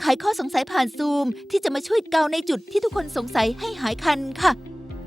ไขข้อสงสัยผ่านซูม ที่จะมาช่วยเกาในจุดที่ทุกคนสงสัยให้หายคันค่ะ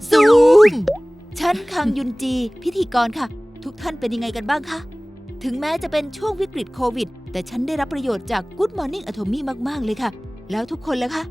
ซูม ฉันคังยุนจี พิธีกรค่ะ ทุกท่านเป็นยังไงกันบ้างคะ ถึงแม้จะเป็นช่วงวิกฤตโควิด แต่ฉันได้รับประโยชน์จาก Good Morning Atomy มาก ๆ เลยค่ะ แล้วทุกคนล่ะคะ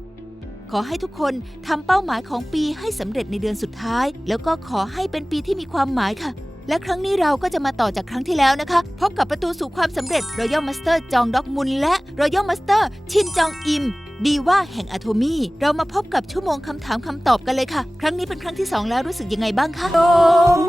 ขอให้ทุกคนทำเป้าหมายของปีให้สำเร็จในเดือนสุดท้าย แล้วก็ขอให้เป็นปีที่มีความหมายค่ะ และครั้งนี้เราก็จะมาต่อจากครั้งที่แล้วนะคะ พบกับประตูสู่ความสำเร็จ Royal Master จองด็อกมุนและ Royal Master ชินจองอิม ดีว่าแห่งอะโทมี่เรามาพบกับชั่วโมงคำถามคำตอบกันเลยค่ะ ครั้งนี้เป็นครั้งที่สองแล้วรู้สึกยังไงบ้างคะ 또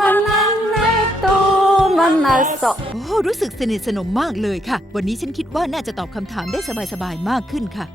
만났네 또 만났어 โอ้รู้สึกสนิทสนมมากเลยค่ะ วันนี้ฉันคิดว่าน่าจะตอบคำถามได้สบายๆมากขึ้นค่ะ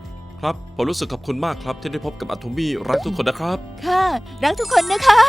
ครับ ผมรู้สึกขอบคุณมากครับ ที่ได้พบกับอะโทมี่รักทุกคนนะครับ ค่ะ รักทุกคนนะคะ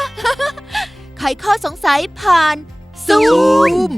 ไขข้อสงสัยผ่าน ซูม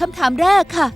คำถามแรกค่ะ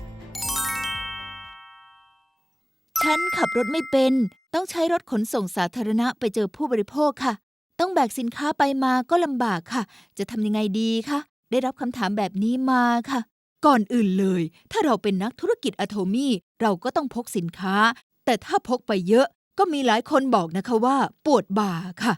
ฉันขับรถไม่เป็น ต้องใช้รถขนส่งสาธารณะไปเจอผู้บริโภคค่ะ ต้องแบกสินค้าไปมาก็ลำบากค่ะ จะทำยังไงดีคะ ได้รับคำถามแบบนี้มาค่ะ ก่อนอื่นเลย ถ้าเราเป็นนักธุรกิจอะโทมี่ เราก็ต้องพกสินค้า แต่ถ้าพกไปเยอะก็มีหลายคนบอกนะคะว่า ปวดบ่าค่ะ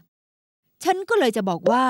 ฉันก็เลยจะบอกว่า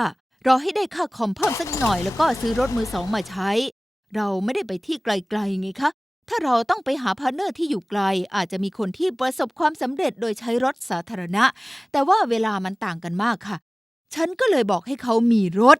รอให้ได้ค่าคอมเพิ่มสักหน่อยแล้วก็ซื้อรถมือสองมาใช้ เราไม่ได้ไปที่ไกลๆไงคะ ถ้าเราต้องไปหาพาร์ทเนอร์ที่อยู่ไกล อาจจะมีคนที่ประสบความสำเร็จโดยใช้รถสาธารณะ แต่ว่าเวลามันต่างกันมากค่ะ ฉันก็เลยบอกให้เขามีรถ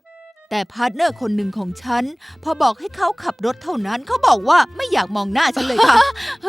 แต่พาร์ทเนอร์คนหนึ่งของฉัน พอบอกให้เขาขับรถเท่านั้นเขาบอกว่าไม่อยากมองหน้าฉันเลยค่ะ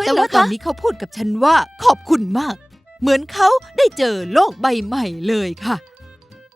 แต่ว่าตอนนี้เขาพูดกับฉันว่าขอบคุณมาก เหมือนเขาได้เจอโลกใบใหม่เลยค่ะ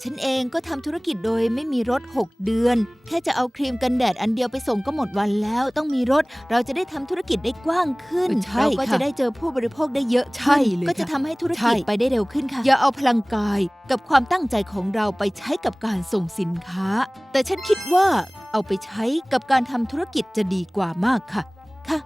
ฉันเองก็ทำธุรกิจโดยไม่มีรถ 6 เดือน แค่จะเอาครีมกันแดดอันเดียวไปส่งก็หมดวันแล้ว ต้องมีรถ เราจะได้ทำธุรกิจได้กว้างขึ้นใช่เราก็ค่ะจะได้เจอผู้บริโภคได้เยอะใช่ขึ้นเลยก็จะค่ะทำให้ธุรใช่กิจไปได้เร็วขึ้นค่ะ อย่าเอาพลังกายกับความตั้งใจของเราไปใช้กับการส่งสินค้า แต่ฉันคิดว่าเอาไปใช้กับการทำธุรกิจจะดีกว่ามากค่ะ ค่ะ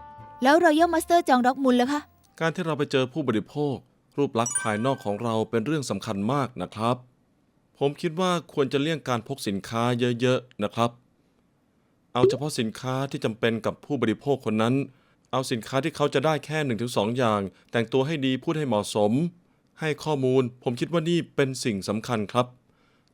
แล้วรอยัลมาสเตอร์จองด็อกมุลล่ะคะการที่เราไปเจอผู้บริโภค รูปลักษณ์ภายนอกของเราเป็นเรื่องสำคัญมากนะครับ ผมคิดว่าควรจะเลี่ยงการพกสินค้าเยอะๆนะครับ เอาเฉพาะสินค้าที่จำเป็นกับผู้บริโภคคนนั้น เอาสินค้าที่เขาจะได้แค่1นถึงสอย่าง แต่งตัวให้ดีพูดให้เหมาะสม ให้ข้อมูล ผมคิดว่านี่เป็นสิ่งสำคัญครับ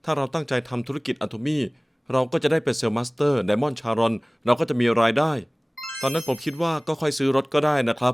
ถ้าเราตั้งใจทำธุรกิจอะโทมี่เราก็จะได้เป็นเซลล์มาสเตอร์ไดมอนด์ชารอน เราก็จะมีรายได้ ตอนนั้นผมคิดว่าก็ค่อยซื้อรถก็ได้นะครับ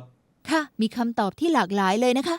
ค่ะ มีคำตอบที่หลากหลายเลยนะคะ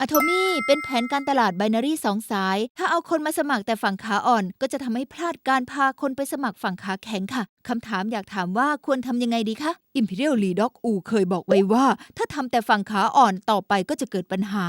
อะโทมี่เป็นแผนการตลาดไบนารีสองสาย ถ้าเอาคนมาสมัครแต่ฝั่งขาอ่อน ก็จะทำให้พลาดการพาคนไปสมัครฝั่งขาแข็งค่ะ คำถามอยากถามว่าควรทำยังไงดีคะ Imperial l e d o g อูเคยบอกไว้ว่า ถ้าทำแต่ฝั่งขาอ่อนต่อไปก็จะเกิดปัญหา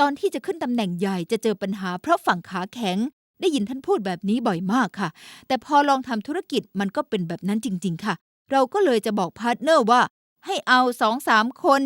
ตอนที่จะขึ้นตำแหน่งใหญ่จะเจอปัญหาเพราะฝั่งขาแข็ง ได้ยินท่านพูดแบบนี้บ่อยมากค่ะ แต่พอลองทำธุรกิจมันก็เป็นแบบนั้นจริง ๆ ค่ะ เราก็เลยจะบอกพาร์ทเนอร์ว่าให้เอาสองสามคน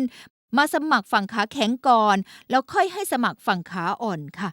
มาสมัครฝั่งขาแข็งก่อน แล้วค่อยให้สมัครฝั่งขาอ่อนค่ะ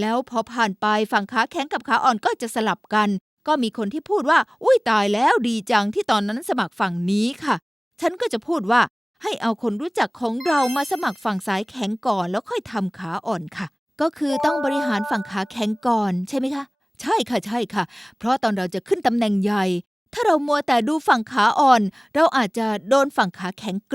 แล้วพอผ่านไปฝั่งขาแข็งกับขาอ่อนก็จะสลับกัน ก็มีคนที่พูดว่า อุ้ยตายแล้วดีจังที่ตอนนั้นสมัครฝั่งนี้ค่ะ ฉันก็จะพูดว่า ให้เอาคนรู้จักของเรามาสมัครฝั่งสายแข็งก่อน แล้วค่อยทำขาอ่อนค่ะ ก็คือต้องบริหารฝั่งขาแข็งก่อนใช่ไหมคะ ใช่ค่ะใช่ค่ะ เพราะตอนเราจะขึ้นตำแหน่งใหญ่ถ้าเรามัวแต่ดูฝั่งขาอ่อน เราอาจจะโดนฝั่งขาแข็งเก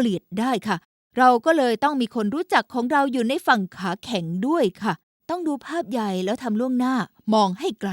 ลียดได้ค่ะ เราก็เลยต้องมีคนรู้จักของเราอยู่ในฝั่งขาแข็งด้วยค่ะ ต้องดูภาพใหญ่แล้วทำล่วงหน้า มองให้ไกล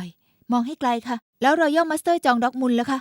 มองให้ไกลค่ะ แล้วรอยัลมาสเตอร์จองด็อกมุลแล้วค่ะ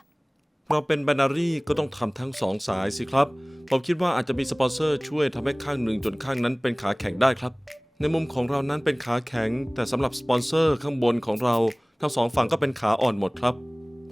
เราเป็นแบนนารี่ก็ต้องทำทั้งสองสายสิครับ ผมคิดว่าอาจจะมีสปอนเซอร์ช่วยทำให้ข้างหนึ่งจนข้างนั้นเป็นขาแข็งได้ครับ ในมุมของเรานั้นเป็นขาแข็ง แต่สำหรับสปอนเซอร์ข้างบนของเรา ทั้งสองฝั่งก็เป็นขาอ่อนหมดครับ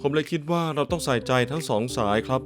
ผมเลยคิดว่าเราต้องใส่ใจทั้งสองสายครับ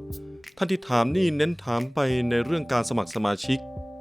ท่านที่ถามนี่เน้นถามไปในเรื่องการสมัครสมาชิก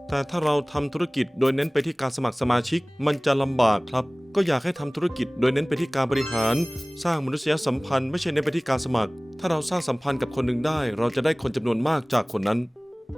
แต่ถ้าเราทำธุรกิจโดยเน้นไปที่การสมัครสมาชิก มันจะลำบากครับ ก็อยากให้ทำธุรกิจโดยเน้นไปที่การบริหาร สร้างมนุษยสัมพันธ์ไม่ใช่เน้นไปที่การสมัคร ถ้าเราสร้างสัมพันธ์กับคนหนึ่งได้ เราจะได้คนจำนวนมากจากคนนั้น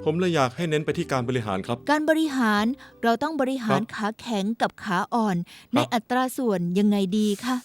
ผมเลยอยากให้เน้นไปที่การบริหารครับ การบริหารเราต้องบริหารครับขาแข็งกับขาอ่อน ในครับอัตราส่วนยังไงดีคะ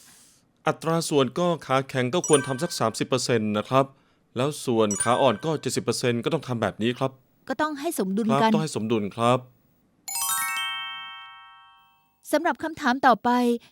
อัตราส่วนก็ขาแข็งก็ควรทำสัก 30%นะครับ แล้วส่วนขาอ่อนก็ 70%ก็ต้องทำแบบนี้ครับ ก็ต้องให้สมดุลครับกันต้องให้สมดุลครับ สำหรับคำถามต่อไป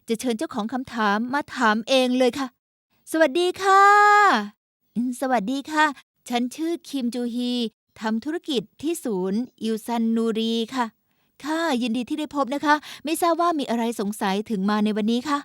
จะเชิญเจ้าของคำถามมาถามเองเลยค่ะ สวัสดีค่ะอืมสวัสดีค่ะ ฉันชื่อคิมจูฮีทำธุรกิจที่ศูนย์อิวซันนูรีค่ะ ค่ะ ยินดีที่ได้พบนะคะ ไม่ทราบว่ามีอะไรสงสัยถึงมาในวันนี้คะ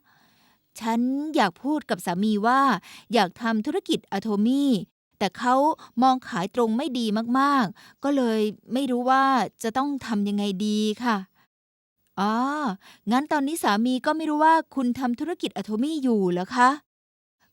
ฉันอยากพูดกับสามีว่า อยากทำธุรกิจอะโทมี่ แต่เขามองขายตรงไม่ดีมากๆ ก็เลยไม่รู้ว่าจะต้องทำยังไงดีค่ะ อ๋อ งั้นตอนนี้สามีก็ไม่รู้ว่าคุณทำธุรกิจอะโทมี่อยู่เหรอคะ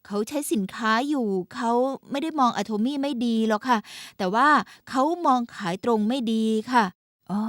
เขาใช้สินค้าอยู่ เขาไม่ได้มองอะโทมี่ไม่ดีหรอกค่ะ แต่ว่าเขามองขายตรงไม่ดีค่ะ อ๋อ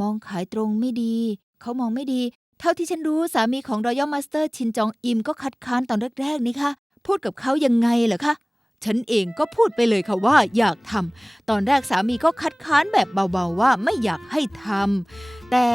มองขายตรงไม่ดี เขามองไม่ดี เท่าที่ฉันรู้สามีของรอยัลมาสเตอร์ชินจองอิมก็คัดค้านตอนแรกๆนี่ค่ะ พูดกับเขายังไงเหรอคะ ฉันเองก็พูดไปเลยค่ะว่าอยากทำตอนแรกสามีก็คัดค้านแบบเบาๆว่าไม่อยากให้ทำแต่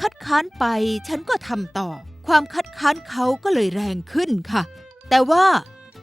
คัดค้านไปฉันก็ทำต่อ ความคัดค้านเขาก็เลยแรงขึ้นค่ะ แต่ว่า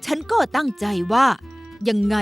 ฉันก็ตั้งใจว่ายังไง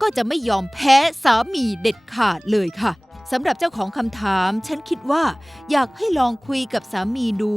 ก็จะไม่ยอมแพ้สามีเด็ดขาดเลยค่ะสำหรับเจ้าของคำถาม ฉันคิดว่าอยากให้ลองคุยกับสามีดู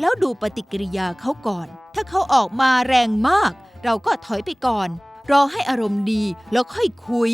แล้วดูปฏิกิริยาเขาก่อน ถ้าเขาออกมาแรงมาก เราก็ถอยไปก่อน รอให้อารมณ์ดีแล้วค่อยคุย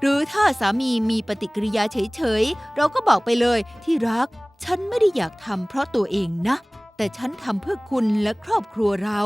หรือถ้าสามีมีปฏิกิริยาเฉยๆ เราก็บอกไปเลยที่รัก ฉันไม่ได้อยากทำเพราะตัวเองนะ แต่ฉันทำเพื่อคุณและครอบครัวเรา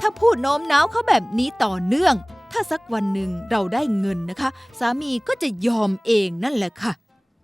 ถ้าพูดโน้มน้าวเขาแบบนี้ต่อเนื่อง ถ้าสักวันหนึ่งเราได้เงินนะคะ สามีก็จะยอมเองนั่นแหละค่ะ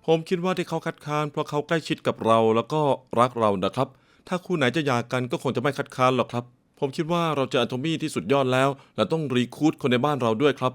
ผมคิดว่าที่เขาคัดค้านเพราะเขาใกล้ชิดกับเราแล้วก็รักเรานะครับ ถ้าคู่ไหนจะหย่ากันก็คงจะไม่คัดค้านหรอกครับ ผมคิดว่าเราเจออะโทมี่ที่สุดยอดแล้ว และต้องรีคูดคนในบ้านเราด้วยครับ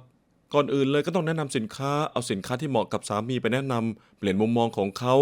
ก่อนอื่นเลยก็ต้องแนะนำสินค้า เอาสินค้าที่เหมาะกับสามีไปแนะนำเปลี่ยนมุมมองของเขา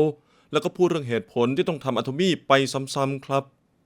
แล้วก็พูดเรื่องเหตุผลที่ต้องทำอะโทมี่ไปซ้ำๆครับ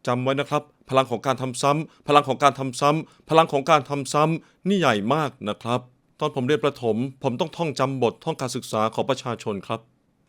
จำไว้นะครับ พลังของการทำซ้ำพลังของการทำซ้ำพลังของการทำซ้ำนี่ใหญ่มากนะครับ ตอนผมเรียนประถม ผมต้องท่องจำบทท่องการศึกษาของประชาชนครับ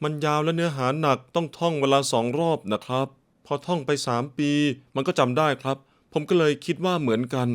มันยาวและเนื้อหาหนักต้องท่องเวลาสองรอบนะครับ พอท่องไป 3 ปี มันก็จำได้ครับ ผมก็เลยคิดว่าเหมือนกัน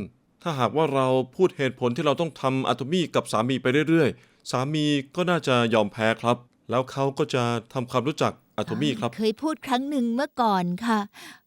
ถ้าหากว่าเราพูดเหตุผลที่เราต้องทำอะโทมี่กับสามีไปเรื่อยๆ สามีก็น่าจะยอมแพ้ครับ แล้วเขาก็จะทำความรู้จักอะโทมี่ครับ เคยพูดครั้งหนึ่งเมื่อก่อนค่ะ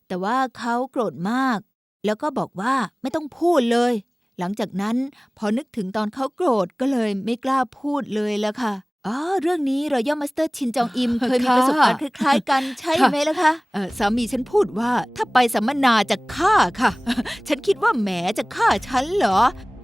แต่ว่าเขาโกรธมาก แล้วก็บอกว่าไม่ต้องพูดเลย หลังจากนั้นพอนึกถึงตอนเขาโกรธก็เลยไม่กล้าพูดเลยแล้วค่ะ อ๋อเรื่องนี้รอยัลมาสเตอร์ชินจองอิม เคยมีค่ะประสบการณ์คล้ายๆกันใช่ค่ะไหมล่ะคะเออสามีฉันพูดว่าถ้าไปสัมมนาจะฆ่าค่ะ ฉันคิดว่าแหมจะฆ่าฉันเหรอ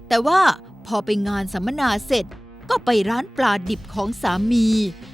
แต่ว่าพอไปงานสัมมนาเสร็จ ก็ไปร้านปลาดิบของสามี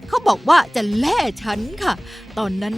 เขาบอกว่าจะแล่ฉันค่ะ ตอนนั้น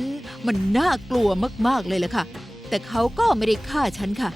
มันน่ากลัวมากๆเลยแหละค่ะ แต่เขาก็ไม่ได้ฆ่าฉันค่ะ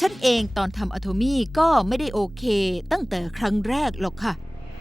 ฉันเองตอนทำอะโทมี่ก็ไม่ได้โอเค ตั้งแต่ครั้งแรกหรอกค่ะ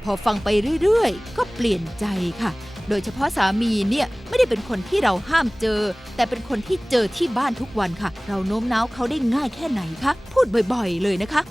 พอฟังไปเรื่อยๆ ก็เปลี่ยนใจค่ะ โดยเฉพาะสามีเนี่ยไม่ได้เป็นคนที่เราห้ามเจอ แต่เป็นคนที่เจอที่บ้านทุกวันค่ะ เราโน้มน้าวเขาได้ง่ายแค่ไหนคะพูดบ่อยๆ เลยนะคะ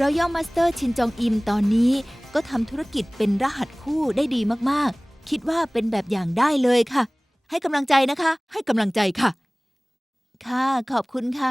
รอยัลมาสเตอร์ชินจองอิมตอนนี้ ก็ทำธุรกิจเป็นรหัสคู่ได้ดีมากๆ คิดว่าเป็นแบบอย่างได้เลยค่ะ ให้กำลังใจนะคะ ให้กำลังใจค่ะ ค่ะ ขอบคุณค่ะ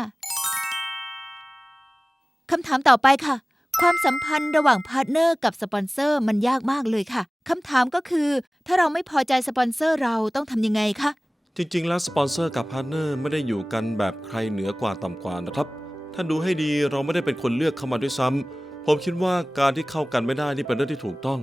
คำถามต่อไปค่ะ ความสัมพันธ์ระหว่างพาร์ทเนอร์กับสปอนเซอร์มันยากมากเลยค่ะคำถามก็คือ ถ้าเราไม่พอใจสปอนเซอร์เราต้องทำยังไงคะ จริงๆ แล้วสปอนเซอร์กับพาร์ทเนอร์ไม่ได้อยู่กันแบบใครเหนือกว่าต่ำกว่านะครับ ถ้าดูให้ดีเราไม่ได้เป็นคนเลือกเข้ามาด้วยซ้ำผมคิดว่าการที่เข้ากันไม่ได้นี่เป็นเรื่องที่ถูกต้อง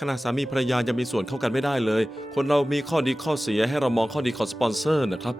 ขณะสามีภรรยายังมีส่วนเข้ากันไม่ได้เลย คนเรามีข้อดีข้อเสียให้เรามองข้อดีของสปอนเซอร์นะครับ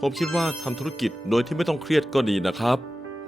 ผมคิดว่าทำธุรกิจโดยที่ไม่ต้องเครียดก็ดีนะครับ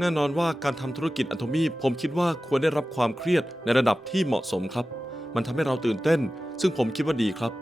แน่นอนว่าการทำธุรกิจอะโทมี่ผมคิดว่าควรได้รับความเครียดในระดับที่เหมาะสมครับ มันทำให้เราตื่นเต้น ซึ่งผมคิดว่าดีครับ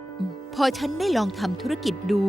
พอฉันได้ลองทำธุรกิจดู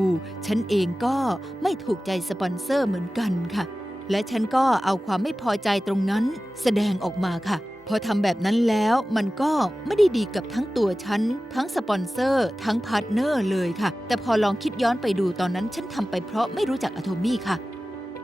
ฉันเองก็ไม่ถูกใจสปอนเซอร์เหมือนกันค่ะ และฉันก็เอาความไม่พอใจตรงนั้นแสดงออกมาค่ะ พอทำแบบนั้นแล้วมันก็ไม่ได้ดีกับทั้งตัวฉัน ทั้งสปอนเซอร์ ทั้งพาร์ทเนอร์เลยค่ะ แต่พอลองคิดย้อนไปดูตอนนั้น ฉันทำไปเพราะไม่รู้จักอะโทมี่ค่ะ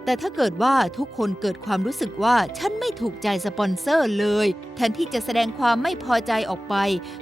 แต่ถ้าเกิดว่าทุกคนเกิดความรู้สึกว่าฉันไม่ถูกใจสปอนเซอร์เลย แทนที่จะแสดงความไม่พอใจออกไป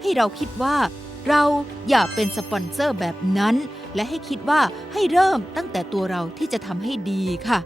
ให้เราคิดว่า เราอย่าเป็นสปอนเซอร์แบบนั้น และให้คิดว่าให้เริ่มตั้งแต่ตัวเราที่จะทำให้ดีค่ะ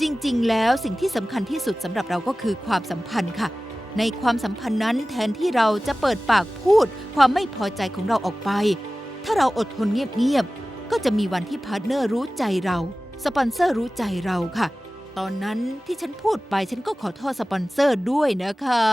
จริงๆ แล้วสิ่งที่สำคัญที่สุดสำหรับเราก็คือความสัมพันธ์ค่ะ ในความสัมพันธ์นั้นแทนที่เราจะเปิดปากพูด ความไม่พอใจของเราออกไป ถ้าเราอดทนเงียบๆก็จะมีวันที่พาร์ทเนอร์รู้ใจเรา สปอนเซอร์รู้ใจเราค่ะ ตอนนั้นที่ฉันพูดไปฉันก็ขอโทษสปอนเซอร์ด้วยนะคะ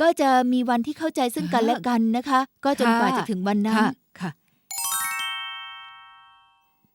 ก็จะมีวันที่เข้าใจซึ่งกันและกันนะคะ ก็จนกว่าจะถึงวันนั้นค่ะค่ะ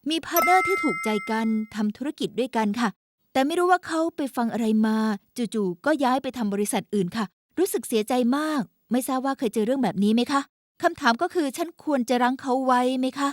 มีพาร์ทเนอร์ที่ถูกใจกันทำธุรกิจด้วยกันค่ะ แต่ไม่รู้ว่าเขาไปฟังอะไรมา จู่ๆก็ย้ายไปทำบริษัทอื่นค่ะ รู้สึกเสียใจมาก ไม่ทราบว่าเคยเจอเรื่องแบบนี้ไหมคะคำถามก็คือฉันควรจะรั้งเขาไว้ไหมคะ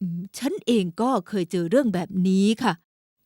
อืมฉันเองก็เคยเจอเรื่องแบบนี้ค่ะ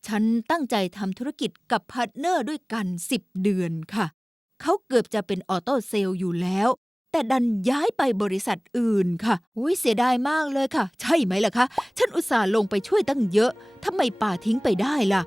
ฉันตั้งใจทำธุรกิจกับพาร์ทเนอร์ด้วยกันสิบเดือนค่ะ เขาเกือบจะเป็นออโต้เซลล์อยู่แล้ว แต่ดันย้ายไปบริษัทอื่นค่ะ อุ้ยเสียดายมากเลยค่ะ ใช่ไหมล่ะคะ ฉันอุตส่าห์ลงไปช่วยตั้งเยอะทำไมป่าทิ้งไปได้ล่ะ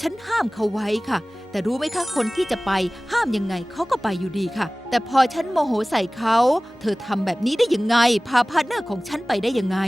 ฉันห้ามเขาไว้ค่ะ แต่รู้ไหมคะคนที่จะไปห้ามยังไงเขาก็ไปอยู่ดีค่ะ แต่พอฉันโมโหใส่เขา เธอทำแบบนี้ได้ยังไง พาพาร์ทเนอร์ของฉันไปได้ยังไง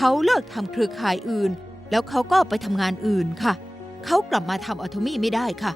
เขาเลิกทำเครือข่ายอื่น แล้วเขาก็ไปทำงานอื่นค่ะ เขากลับมาทำออโตมี่ไม่ได้ค่ะ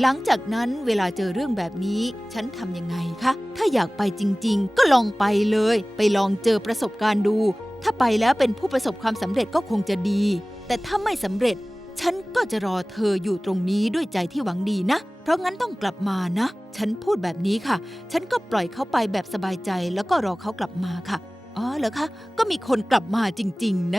หลังจากนั้นเวลาเจอเรื่องแบบนี้ ฉันทำยังไงคะ ถ้าอยากไปจริง ๆ ก็ลองไปเลย ไปลองเจอประสบการณ์ดู ถ้าไปแล้วเป็นผู้ประสบความสำเร็จก็คงจะดี แต่ถ้าไม่สำเร็จ ฉันก็จะรอเธออยู่ตรงนี้ด้วยใจที่หวังดีนะ เพราะงั้นต้องกลับมานะ ฉันพูดแบบนี้ค่ะ ฉันก็ปล่อยเขาไปแบบสบายใจแล้วก็รอเขากลับมาค่ะ อ๋อเหรอคะ ก็มีคนกลับมาจริง ๆ น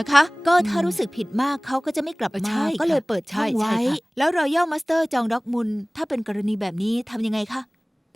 ะคะ ก็ถ้าอืมรู้สึกผิดมากเขาก็จะไม่กลับเออมา ใช่ก็เลยค่ะเปิดช่องใช่ใช่ไว้ค่ะ แล้วรอยัลมาสเตอร์จองด็อกมุน ถ้าเป็นกรณีแบบนี้ทำยังไงคะ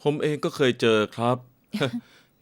ผมเองก็เคยเจอครับ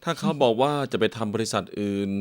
ถ้าเขาบอกว่าจะไปทำบริษัทอื่น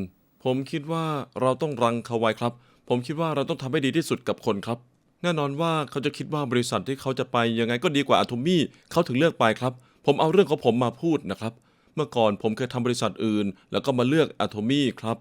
ผมคิดว่าเราต้องรังเขาไว้ครับ ผมคิดว่าเราต้องทำให้ดีที่สุดกับคนครับ แน่นอนว่าเขาจะคิดว่าบริษัทที่เขาจะไปยังไงก็ดีกว่าอะโทมี่เขาถึงเลือกไปครับ ผมเอาเรื่องของผมมาพูดนะครับ เมื่อก่อนผมเคยทำบริษัทอื่น แล้วก็มาเลือกอะโทมี่ครับ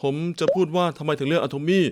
ผมจะพูดว่าทำไมถึงเลือกอะโทมี่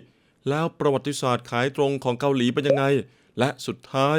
แล้วประวัติศาสตร์ขายตรงของเกาหลีเป็นยังไง และสุดท้าย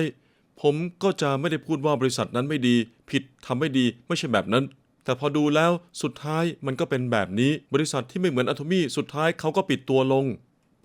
ผมก็จะไม่ได้พูดว่าบริษัทนั้นไม่ดี ผิดทำไม่ดีไม่ใช่แบบนั้น แต่พอดูแล้วสุดท้ายมันก็เป็นแบบนี้บริษัทที่ไม่เหมือนอะโทมี่สุดท้ายเขาก็ปิดตัวลง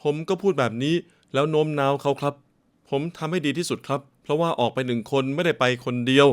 ผมก็พูดแบบนี้แล้วโน้มน้าวเขาครับ ผมทำให้ดีที่สุดครับ เพราะว่าออกไปหนึ่งคนไม่ได้ไปคนเดียว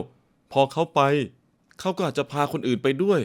พอเขาไป เขาก็อาจจะพาคนอื่นไปด้วย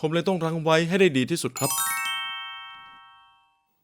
ผมเลยต้องรังไว้ให้ได้ดีที่สุดครับ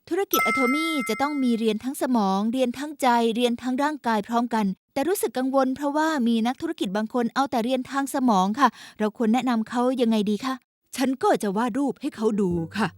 ธุรกิจอะโทมี่จะต้องมีเรียนทั้งสมอง เรียนทั้งใจ เรียนทั้งร่างกายพร้อมกัน แต่รู้สึกกังวลเพราะว่ามีนักธุรกิจบางคนเอาแต่เรียนทางสมองค่ะ เราควรแนะนำเขายังไงดีคะ ฉันก็จะวาดรูปให้เขาดูค่ะ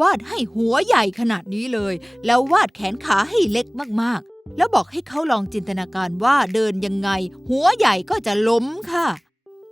วาดให้หัวใหญ่ขนาดนี้เลย แล้ววาดแขนขาให้เล็กมากๆ แล้วบอกให้เขาลองจินตนาการว่าเดินยังไง หัวใหญ่ก็จะล้มค่ะ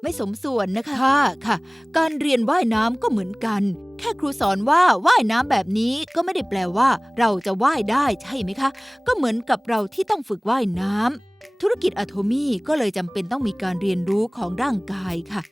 ไม่สมส่วนนะคะค่ะค่ะ การเรียนว่ายน้ำก็เหมือนกัน แค่ครูสอนว่าว่ายน้ำแบบนี้ก็ไม่ได้แปลว่า เราจะว่ายได้ใช่ไหมคะ ก็เหมือนกับเราที่ต้องฝึกว่ายน้ำธุรกิจอะโทมี่ก็เลยจำเป็นต้องมีการเรียนรู้ของร่างกายค่ะ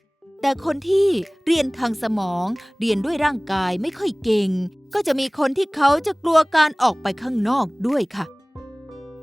แต่คนที่เรียนทางสมอง เรียนด้วยร่างกายไม่ค่อยเก่ง ก็จะมีคนที่เขาจะกลัวการออกไปข้างนอกด้วยค่ะ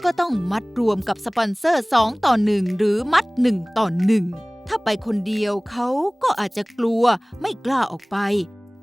ก็ต้องมัดรวมกับสปอนเซอร์ 2 ต่อ 1 หรือมัด 1 ต่อ 1 ถ้าไปคนเดียวเขาก็อาจจะกลัวไม่กล้าออกไป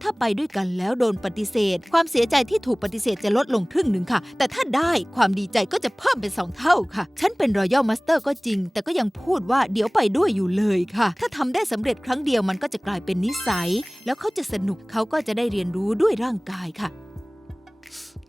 ถ้าไปด้วยกันแล้วโดนปฏิเสธ ความเสียใจที่ถูกปฏิเสธจะลดลงครึ่งหนึ่งค่ะ แต่ถ้าได้ความดีใจก็จะเพิ่มเป็นสองเท่าค่ะ ฉันเป็นรอยัลมาสเตอร์ก็จริง แต่ก็ยังพูดว่าเดี๋ยวไปด้วยอยู่เลยค่ะ ถ้าทำได้สำเร็จครั้งเดียวมันก็จะกลายเป็นนิสัย แล้วเขาจะสนุกเขาก็จะได้เรียนรู้ด้วยร่างกายค่ะ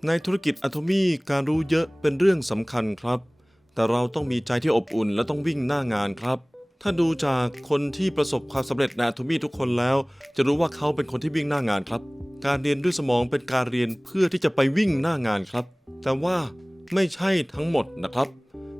ในธุรกิจอะโทมี่การรู้เยอะเป็นเรื่องสำคัญครับ แต่เราต้องมีใจที่อบอุ่นและต้องวิ่งหน้างานครับ ถ้าดูจากคนที่ประสบความสำเร็จในอะโทมี่ทุกคนแล้ว จะรู้ว่าเขาเป็นคนที่วิ่งหน้างานครับ การเรียนด้วยสมองเป็นการเรียนเพื่อที่จะไปวิ่งหน้างานครับ แต่ว่าไม่ใช่ทั้งหมดนะครับ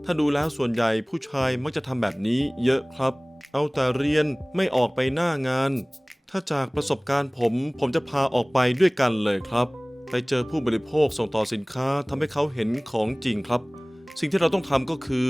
ถ้าดูแล้วส่วนใหญ่ผู้ชายมักจะทำแบบนี้เยอะครับ เอาแต่เรียนไม่ออกไปหน้างาน ถ้าจากประสบการณ์ผม ผมจะพาออกไปด้วยกันเลยครับ ไปเจอผู้บริโภคส่งต่อสินค้าทำให้เขาเห็นของจริงครับ สิ่งที่เราต้องทำก็คือ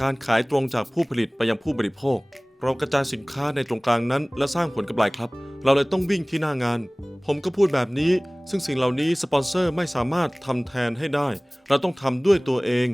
การขายตรงจากผู้ผลิตไปยังผู้บริโภค เรากระจายสินค้าในตรงกลางนั้น และสร้างผลกำไรครับ เราเลยต้องวิ่งที่หน้างาน ผมก็พูดแบบนี้ ซึ่งสิ่งเหล่านี้สปอนเซอร์ไม่สามารถทำแทนให้ได้ เราต้องทำด้วยตัวเอง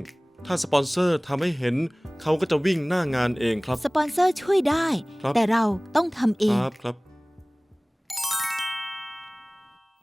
ถ้าสปอนเซอร์ทำให้เห็น เขาก็จะวิ่งหน้างานเองครับ สปอนเซอร์ช่วยได้ ครับ แต่เราต้องทำเอคง รับครับ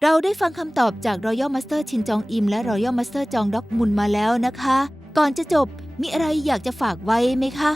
เราได้ฟังคำตอบจาก Royal Master ชินจองอิมและ Royal Master จองด็อกมุนมาแล้วนะคะ ก่อนจะจบ มีอะไรอยากจะฝากไว้ไหมคะ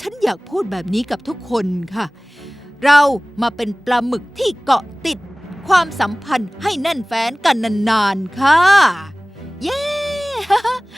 ฉันอยากพูดแบบนี้กับทุกคนค่ะ เรามาเป็นปลาหมึกที่เกาะติด ความสัมพันธ์ให้แน่นแฟนกันนานๆค่ะ เย้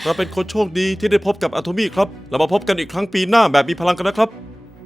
เราเป็นคนโชคดีที่ได้พบกับอะโทมี่ครับ เรามาพบกันอีกครั้งปีหน้าแบบมีพลังกันนะครับ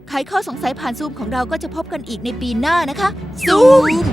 ไขข้อสงสัยผ่านซูมของเราก็จะพบกันอีกในปีหน้านะคะ ซูม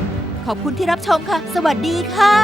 ขอบคุณที่รับชมค่ะ สวัสดีค่ะ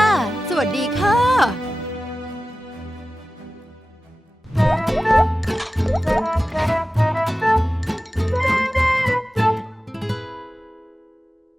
สวัสดีค่ะ Thank you.